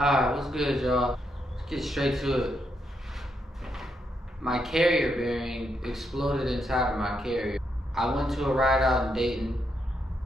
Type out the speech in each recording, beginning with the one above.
Alright, what's good, y'all? Let's get straight to it. My carrier bearing exploded inside of my carrier. I went to a ride out in Dayton.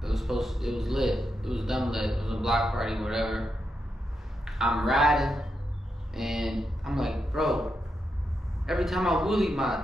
It was supposed it was lit. It was dumb lit. It was a block party, whatever. I'm riding and I'm like, bro, every time I wheelie my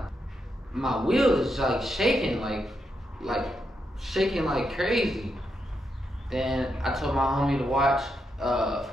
my wheel is like shaking like like shaking like crazy. Then I told my homie to watch uh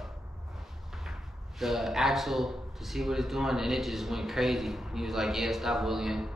the axle to see what it's doing, and it just went crazy. He was like, "Yeah, stop wheeling."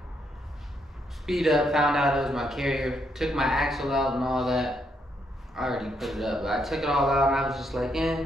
Speed up, found out it was my carrier. Took my axle out and all that. I already put it up, but I took it all out, and I was just like, "Eh."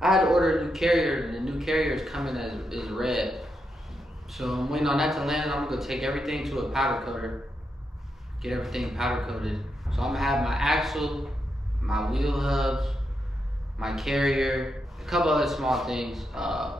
I had to order a new carrier, and the new carrier is coming as is red. So I'm waiting on that to land. I'm gonna go take everything to a powder coater, get everything powder coated. So I'm gonna have my axle, my wheel hubs, my carrier, a couple other small things uh,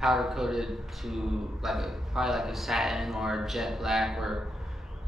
powder coated to like a probably like a satin or a jet black or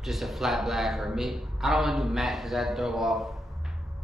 just a flat black or maybe I don't want to do matte because that throw off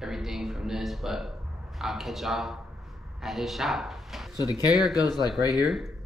everything from this, but I'll catch y'all at his shop. So the carrier goes like right here.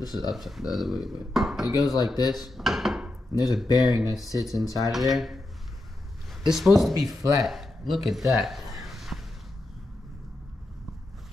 This is upside the other way, it goes like this. And there's a bearing that sits inside of there. It's supposed to be flat. Look at that.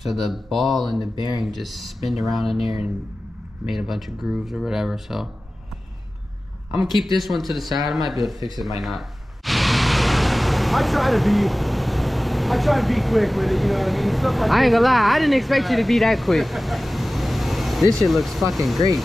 So the ball and the bearing just spinned around in there and made a bunch of grooves or whatever. So I'm gonna keep this one to the side. I might be able to fix it, might not. I try to be, I try to be quick with it, you know what I mean? Stuff like I ain't gonna lie, I didn't expect you to be that quick. This shit looks fucking great.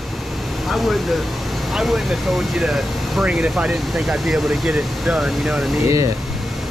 I wouldn't have, I wouldn't have told you to bring it if I didn't think I'd be able to get it done, you know what I mean? Yeah.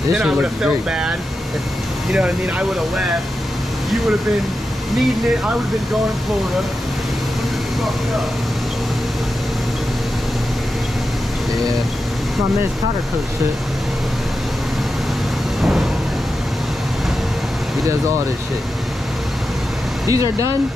This then I would have felt great. bad. You know what I mean? I would have left. You would have been needing it. I would have been going to Florida. Would've been fucked up. Yeah. My man's powder coat shit. He does all this shit. These are done.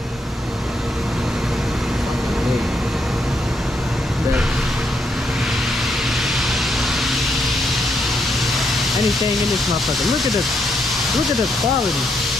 Anything in this motherfucker. Look at this. look at the quality.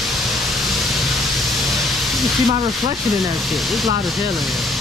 You can see my reflection in that shit. It's loud as hell in here.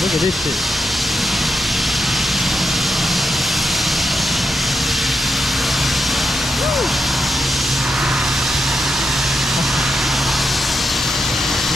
Look at this shit.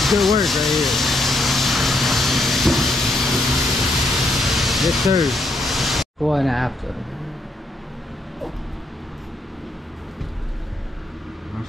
Good work right here. Yes, sir. Four and a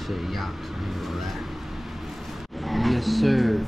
say I ain't gonna. Yes, sir.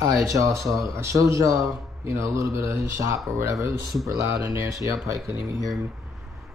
Alright, y'all. So I showed y'all, you know, a little bit of his shop or whatever. It was super loud in there, so y'all probably couldn't even hear me.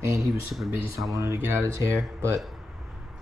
And he was super busy, so I wanted to get out his hair. But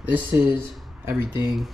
this is everything.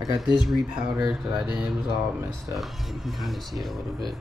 I got this repowder that I did. It was all messed up. You can kind of see it a little bit.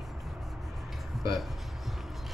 But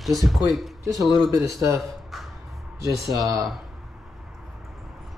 just a quick, just a little bit of stuff. Just uh,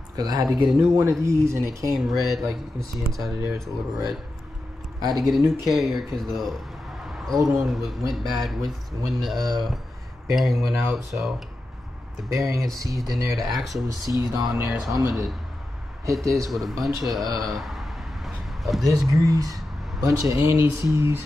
because I had to get a new one of these, and it came red, like you can see inside of there. It's a little red. I had to get a new carrier because the old one went bad with when the uh, bearing went out. So the bearing is seized in there. The axle was seized on there. So I'm gonna hit this with a bunch of uh, of this grease, bunch of anti-seize,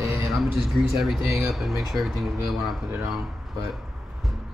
and I'm gonna just grease everything up and make sure everything is good when I put it on. But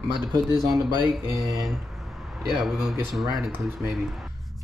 I'm about to put this on the bike and yeah, we're gonna get some riding clips maybe.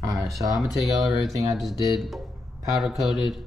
Alright, so I'm gonna take out everything I just did. Powder coated,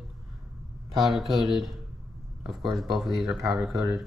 powder coated. Of course, both of these are powder coated.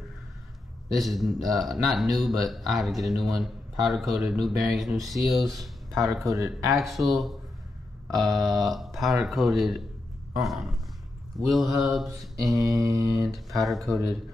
This is uh, not new, but I had to get a new one. Powder coated, new bearings, new seals, powder coated axle, uh, powder coated um, wheel hubs, and powder coated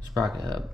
sprocket hub,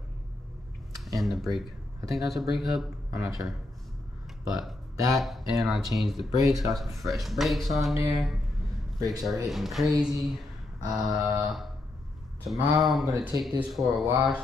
and the brake. I think that's a brake hub. I'm not sure, but that and I changed the brakes. Got some fresh brakes on there. Brakes are hitting crazy. Uh, tomorrow I'm gonna take this for a wash.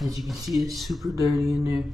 As you can see, it's super dirty in there.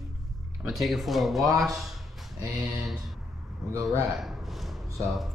I'm gonna take it for a wash and we go ride. So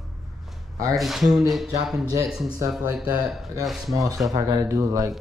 I already tuned it, dropping jets and stuff like that. I got small stuff I gotta do, like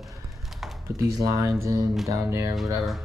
put these lines in down there, whatever.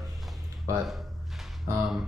But um,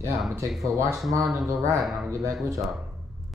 yeah, I'm gonna take it for a watch tomorrow and then go ride, and I'm gonna get back with y'all.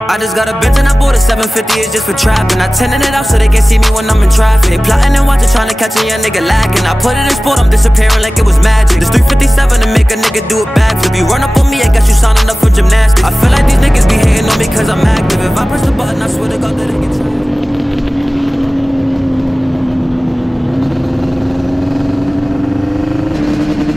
I just got a Benz and I bought a 750, it's just for trapping. I tenant it out so they can see me when I'm in traffic. They plotting and watching, trying to catch a young nigga lacking. I put it in sport, I'm disappearing like it was magic. This 357 to make a nigga do it backflip. You run up on me, I guess you signing up for gymnastics. I feel like these niggas be hating on me cause I'm active.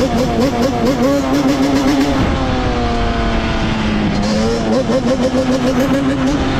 Thank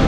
you.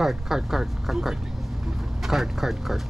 Card, card, card, card, card. Card, card, card.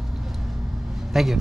Thank you.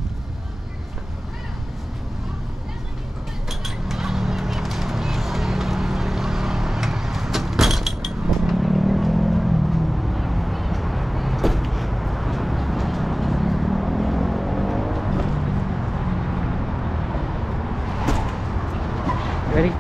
Ready?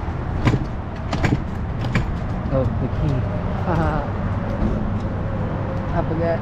Oh, the key. Haha. I forgot.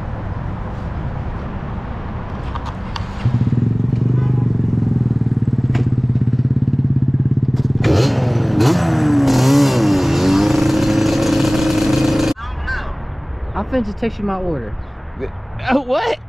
I'm finna just text you my order. what?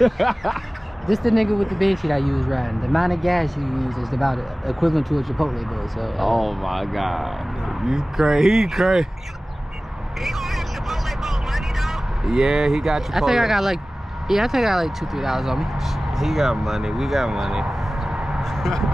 This the nigga with the bed sheet I use riding. The amount of gas you use is about equivalent to a Chipotle bill. So uh, Oh my god. You crazy. He crazy. Yeah, he got I think I got like, yeah, I think I got like two, three dollars on me. He got money. We got money.